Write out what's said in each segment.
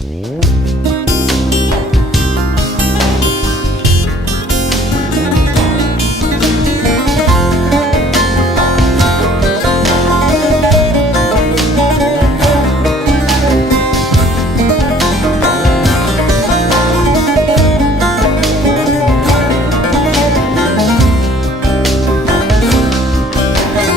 Mm-hmm.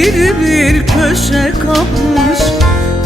Biri bir köşe kapmış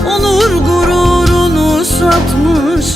Onur gururunu satmış.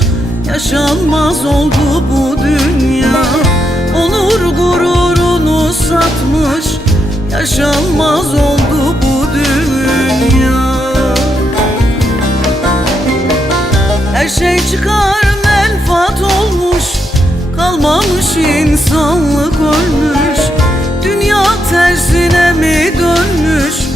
Yaşanmaz oldu bu dünya Onur gururunu satmış. Yaşanmaz oldu bu dünya. Her şey çıkar menfaat olmuş Kalmamış insanlık ölmüş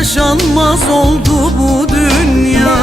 Yaşanmaz oldu bu dünya.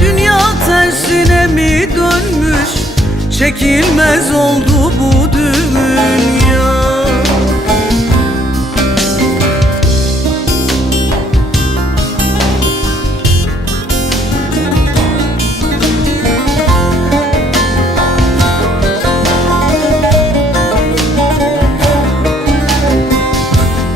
Dünya tersine mi dönmüş? Çekilmez oldu bu dünya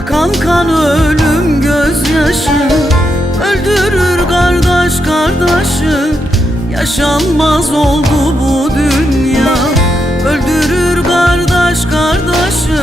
Akan kan ölüm gözyaşı. Öldürür kardeş kardeşi. Yaşanmaz oldu bu dünya. Öldürür kardeş kardeşi.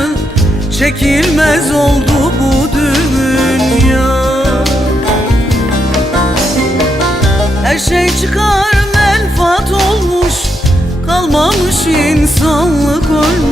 Çekilmez oldu bu dünya. Her şey çıkar menfaat olmuş. Kalmamış insanlık ölmüş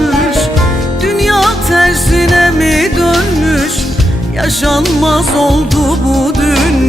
Yaşanmaz oldu bu dünya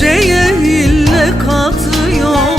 şeye hille katıyor.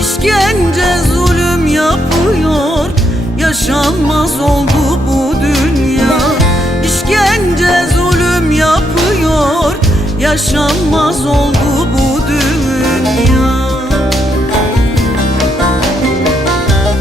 İşkence zulüm yapıyor. Yaşanmaz oldu bu dünya. İşkence zulüm yapıyor. Yaşanmaz oldu bu dünya.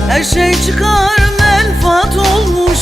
Her şey çıkar menfaat olmuş.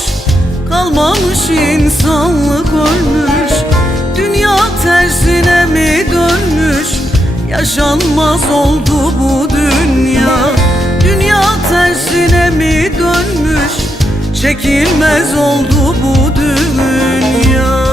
Kalmamış insanlık ölmüş. Dünya tersine Yaşanmaz oldu bu dünya. Dünya tersine mi dönmüş? Çekilmez oldu bu dünya.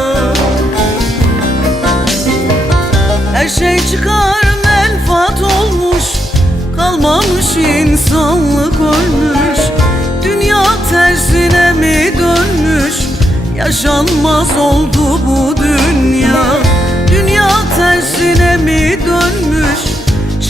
Her şey çıkar menfaat olmuş. Kalmamış insanlık ölmüş. Dünya tersine mi dönmüş? Yaşanmaz oldu bu dünya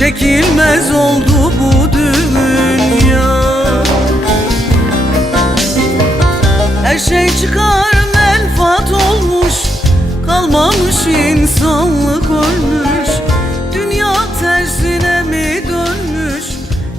çekilmez oldu bu dünya. Her şey çıkar menfaat olmuş Kalmamış insanlık ölmüş. Dünya tersine mi dönmüş?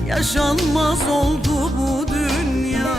Yaşanmaz oldu bu dünya.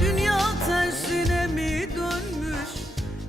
Dünya tersine mi dönmüş?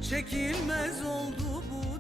Çekilmez oldu bu dünya